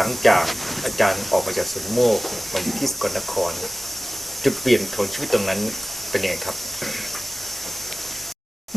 หลังจากอาจารย์ออกมาจากสวนโมกมาอยู่ที่สกลนคร จุดเปลี่ยนของชีวิตตรงนั้นเป็นยังไงครับ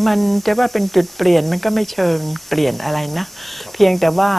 มันจะว่าเป็นจุดเปลี่ยนมันก็ไม่เชิงเปลี่ยนอะไรนะ เพียงแต่ว่า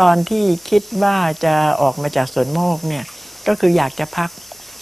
ตอนที่คิดว่าจะออกมาจากสวนโมกเนี่ย ก็คืออยากจะพัก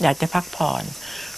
อยากจะพักผ่อน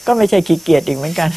ก็ไม่ใช่ขี้เกียจอีกเหมือนกัน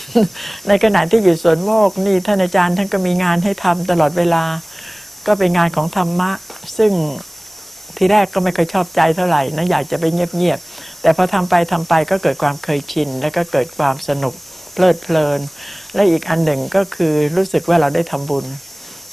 ในขณะที่อยู่สวนโมกนี่ท่านอาจารย์ท่านก็มีงานให้ทำตลอดเวลา ก็เป็นงานของธรรมะ ซึ่ง ทีแรกก็ไม่เคอยชอบใจเท่าไหร่นะอยากจะไปเงียบๆแต่พอทำไปทำไปก็เกิดความเคยชิน แล้วก็เกิดความสนุกเพลิดเพลิน และอีกอันหนึ่งก็คือรู้สึกว่าเราได้ทำบุญ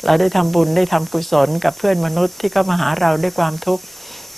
เราได้ทำบุญได้ทำกุศลกับเพื่อนมนุษย์ที่เขามาหาเราด้วยความทุกข์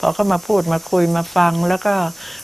พอเขามาพูดมาคุยมาฟัง แล้วก็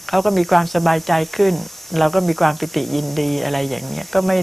เขาก็มีความสบายใจขึ้น เราก็มีความปิติยินดีอะไรอย่างเงี้ยก็ไม่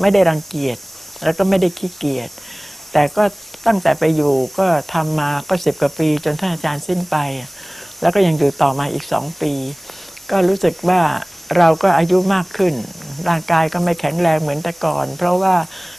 ไม่ได้รังเกียจแล้วก็ไม่ได้ขี้เกียจแต่ก็ ตั้งแต่ไปอยู่ก็ทำมาก็สิบกว่าปี จนท่านอาจารย์สิ้นไป แล้วก็ยังอยู่ต่อมาอีกสองปี ก็รู้สึกว่าเราก็อายุมากขึ้น ร่างกายก็ไม่แข็งแรงเหมือนแต่ก่อน เพราะว่า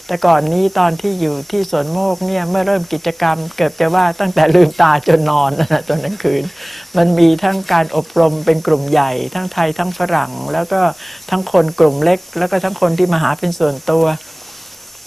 แต่ก่อนนี้ตอนที่อยู่ที่สวนโมกเนี่ยเมื่อเริ่มกิจกรรม เกือบจะว่าตั้งแต่ลืมตาจนนอนนะตอนนั้นคืน มันมีทั้งการอบรมเป็นกลุ่มใหญ่ ทั้งไทยทั้งฝรั่ง แล้วก็ทั้งคนกลุ่มเล็ก แล้วก็ทั้งคนที่มาหาเป็นส่วนตัว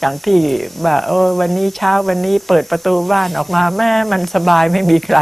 อย่างที่ว่าโอ้วันนี้เช้าวันนี้เปิดประตูบ้านออกมาแม่มันสบายไม่มีใคร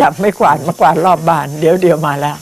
จับไม่กวาดมากวาดรอบบ้าน เดี๋ยวเดียวมาแล้ว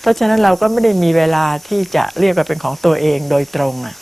เพราะฉะนั้นเราก็ไม่ได้มีเวลาที่จะเรียกว่าเป็นของตัวเองโดยตรงอะ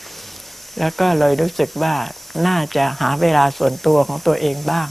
แล้วก็เลยรู้สึกว่าน่าจะหาเวลาส่วนตัวของตัวเองบ้าง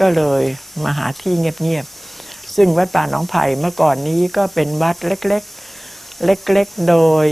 ก็เลยมาหาที่เงียบๆซึ่งวัดป่าหนองไผ่เมื่อก่อนนี้ก็เป็นวัดเล็กๆ เล็กๆ โดย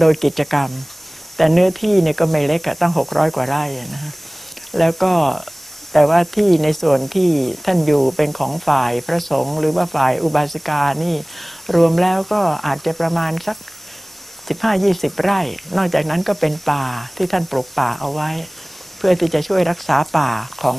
โดยกิจกรรม แต่เนื้อที่เนี่ยก็ไม่เล็กอะตั้งหกร้อยกว่าไร่อะนะฮะแล้วก็แต่ว่าที่ในส่วนที่ท่านอยู่เป็นของฝ่ายพระสงฆ์หรือว่าฝ่ายอุบาสิกานี่รวมแล้วก็อาจจะประมาณสัก 15-20 ไร่ นอกจากนั้นก็เป็นป่าที่ท่านปลูกป่าเอาไว้ เพื่อที่จะช่วยรักษาป่าของ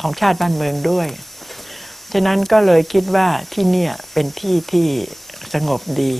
ของชาติบ้านเมืองด้วย ฉะนั้นก็เลยคิดว่าที่เนี่ยเป็นที่ที่สงบดี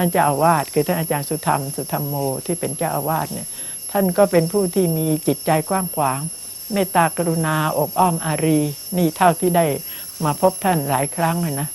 ท่านเจ้าอาวาสคือท่านอาจารย์สุธรรม สุธรรมโมที่เป็นเจ้าอาวาสเนี่ยท่านก็เป็นผู้ที่มีจิตใจกว้างขวางเมตตากรุณาอบอ้อมอารีนี่เท่าที่ได้มาพบท่านหลายครั้งเลยนะ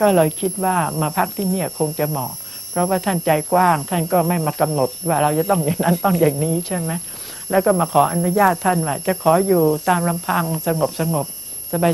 ก็เลยคิดว่ามาพักที่เนี่ยคงจะเหมาะ เพราะว่าท่านใจกว้าง ท่านก็ไม่มากำหนดว่าเราจะต้องอย่างนั้นต้องอย่างนี้ใช่ไหมแล้วก็มาขออนุญาตท่านว่าจะขออยู่ตามลำพังสงบสงบ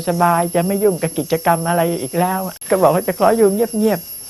สบายๆจะไม่ยุ่งกับกิจกรรมอะไรอีกแล้ว ก็บอกว่าจะขออยู่เงียบๆ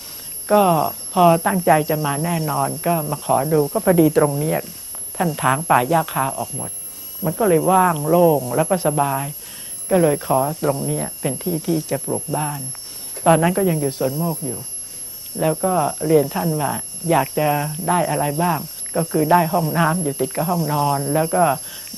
ก็พอตั้งใจจะมาแน่นอนก็มาขอดูก็พอดีตรงเนี้ยท่านถางป่าหญ้าคาออกหมด มันก็เลยว่างโล่งแล้วก็สบาย ก็เลยขอตรงเนี้ยเป็นที่ที่จะปลูกบ้าน ตอนนั้นก็ยังอยู่สวนโมกอยู่ แล้วก็เรียนท่านว่าอยากจะได้อะไรบ้าง ก็คือได้ห้องน้ำอยู่ติดกับห้องนอน แล้วก็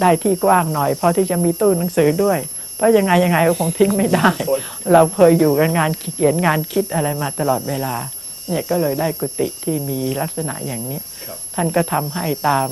ได้ที่กว้างหน่อยพอที่จะมีตู้หนังสือด้วยเพราะยังไงยังไงก็คงทิ้งไม่ได้ เราเคยอยู่กันงานเขียนงานคิดอะไรมาตลอดเวลา เนี่ยก็เลยได้กุฏิที่มีลักษณะอย่างนี้ครับท่านก็ทำให้ตาม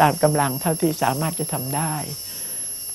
ตามกำลังเท่าที่สามารถจะทำได้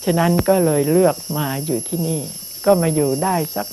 ฉะนั้นก็เลยเลือกมาอยู่ที่นี่ ก็มาอยู่ได้สัก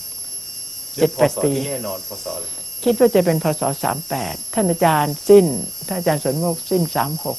เจ็ดแปดพศปีที่แน่นอนพศอะไรคิดว่าจะเป็นพศสามแปดท่านอาจารย์สิ้น ท่านอาจารย์สวนโมกสิ้นสามหก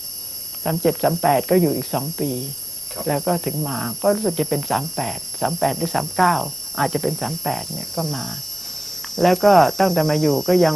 สามเจ็ดสามแปดก็อยู่อีกสองปีครับแล้วก็ถึงมาก็รู้สึกจะเป็นสามแปดสามแปดหรือสามเก้าอาจจะเป็นสามแปดเนี่ยก็มา แล้วก็ตั้งแต่มาอยู่ก็ยัง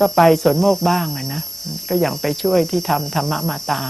ก็ไปสวนโมกบ้างนะก็ยังไปช่วยที่ทำธรรมมาตา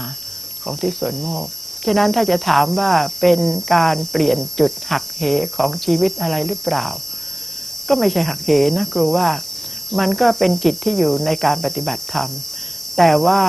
ของที่สวนโมกฉะนั้นถ้าจะถามว่าเป็นการเปลี่ยนจุดหักเหของชีวิตอะไรหรือเปล่า ก็ไม่ใช่หักเหนะครูว่ามันก็เป็นจิตที่อยู่ในการปฏิบัติธรรม แต่ว่า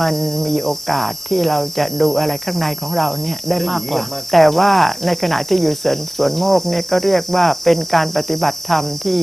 มันมีโอกาสที่เราจะดูอะไรข้างในของเราเนี่ยได้มากกว่า แต่ว่าในขณะที่อยู่สวนสวนโมกเนี่ยก็เรียกว่าเป็นการปฏิบัติธรรมที่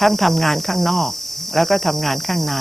ทั้งทำงานข้างนอก แล้วก็ทำงานข้างใน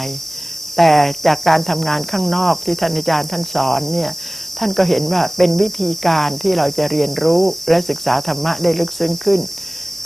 แต่จากการทำงานข้างนอกที่ท่านอาจารย์ท่านสอนเนี่ยท่านก็เห็นว่าเป็นวิธีการที่เราจะเรียนรู้และศึกษาธรรมะได้ลึกซึ้งขึ้น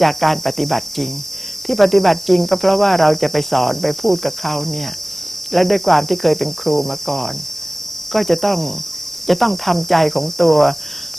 จากการปฏิบัติจริง ที่ปฏิบัติจริงก็เพราะว่าเราจะไปสอนไปพูดกับเขาเนี่ย และด้วยความที่เคยเป็นครูมาก่อน ก็จะต้องจะต้องทำใจของตัว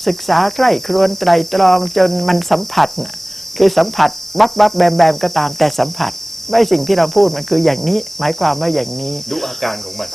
ศึกษาใคร่ครวญไตรตรองจนมันสัมผัสน่ะคือสัมผัสวับวับแบมแบมก็ตามแต่สัมผัสว่าสิ่งที่เราพูดมันคืออย่างนี้ หมายความว่าอย่างนี้ ดูอาการของมัน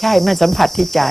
ใช่มันสัมผัสที่ใจ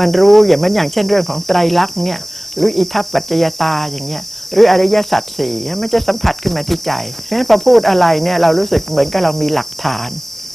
มันรู้อย่างมันอย่างเช่นเรื่องของไตรลักษณ์เนี่ยหรืออิทัปปัจจยตาอย่างเงี้ยหรืออริยสัจสี่มันจะสัมผัสขึ้นมาที่ใจเพราะฉะนั้นพอพูดอะไรเนี่ยเรารู้สึกเหมือนกับเรามีหลักฐาน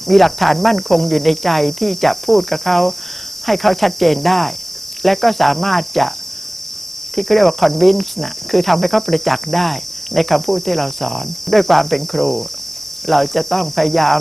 มีหลักฐานมั่นคงอยู่ในใจที่จะพูดกับเขาให้เขาชัดเจนได้ และก็สามารถจะที่เขาเรียกว่า convince นะคือทำให้เขาประจักษ์ได้ ในคำพูดที่เราสอนด้วยความเป็นครู เราจะต้องพยายาม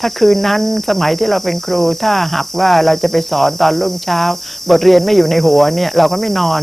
ถ้าคืนนั้นสมัยที่เราเป็นครู ถ้าหากว่าเราจะไปสอนตอนรุ่งเช้า บทเรียนไม่อยู่ในหัวเนี่ยเราก็ไม่นอน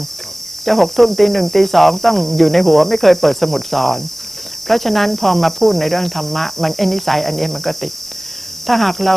จะหกทุ่มตีหนึ่งตีสองต้องอยู่ในหัวไม่เคยเปิดสมุดสอน เพราะฉะนั้นพอมาพูดในเรื่องธรรมะ มันไอ้นิสัยอันนี้มันก็ติด ถ้าหากเรา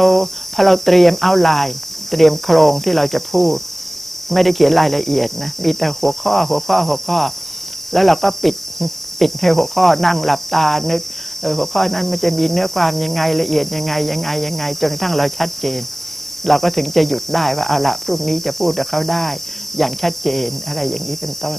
พอเราเตรียมเอาไลน์เตรียมโครงที่เราจะพูด ไม่ได้เขียนรายละเอียดนะมีแต่หัวข้อหัวข้อหัวข้อ แล้วเราก็ปิดปิดให้หัวข้อนั่งหลับตานึกเออหัวข้อนั้นมันจะมีเนื้อความยังไงละเอียดยังไงยังไงยังไงจนกระทั่งเราชัดเจน เราก็ถึงจะหยุดได้ว่าเอาละพรุ่งนี้จะพูดกับเขาได้ อย่างชัดเจนอะไรอย่างนี้เป็นต้น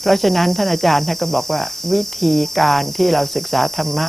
เพราะฉะนั้นท่านอาจารย์ท่านก็บอกว่าวิธีการที่เราศึกษาธรรมะ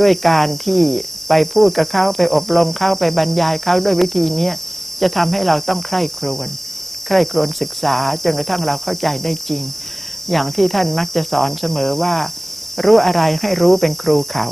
ด้วยการที่ ไปพูดกับเขาไปอบรมเขาไปบรรยายเขาด้วยวิธีเนี้จะทำให้เราต้องใคร่ครวญใคร่ครวญศึกษาจนกระทั่งเราเข้าใจได้จริง อย่างที่ท่านมักจะสอนเสมอว่า รู้อะไรให้รู้เป็นครูเขา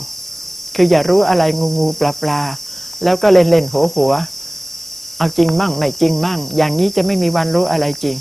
คืออย่ารู้อะไรงูงูปลาปลาแล้วก็เล่นเล่นหัวหัว เอาจริงมั่งไม่จริงมั่ง อย่างนี้จะไม่มีวันรู้อะไรจริง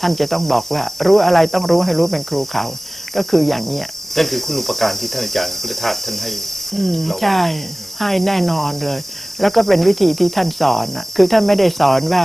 ท่านจะต้องบอกว่า รู้อะไรต้องรู้ให้รู้เป็นครูเขา ก็คืออย่างเนี้ยนั่นคือคุณอุปการที่ท่านอาจารย์พุทธทาสท่านให้ อืมเราใช่ ให้แน่นอนเลย แล้วก็เป็นวิธีที่ท่านสอนอะ คือท่านไม่ได้สอนว่า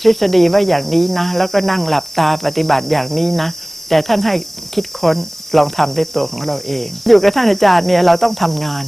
ทฤษฎีว่าอย่างนี้นะ แล้วก็นั่งหลับตาปฏิบัติอย่างนี้นะ แต่ท่านให้คิดค้นลองทำด้วยตัวของเราเอง อยู่กับท่านอาจารย์เนี่ยเราต้องทำงาน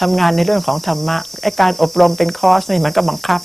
ทำงานในเรื่องของธรรมะไอการอบรมเป็นคอร์สนี่มันก็บังคับ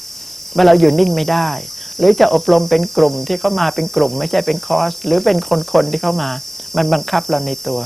ว่าเราอยู่นิ่งไม่ได้ หรือจะอบรมเป็นกลุ่มที่เขามาเป็นกลุ่ม ไม่ใช่เป็นคอร์สหรือเป็นคนๆที่เขามา มันบังคับเราในตัว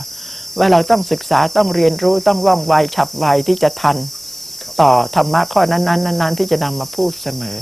ว่าเราต้องศึกษาต้องเรียนรู้ต้องว่องไวฉับไวที่จะทัน ต่อธรรมะข้อนั้นๆนั้นๆที่จะนำมาพูดเสมอ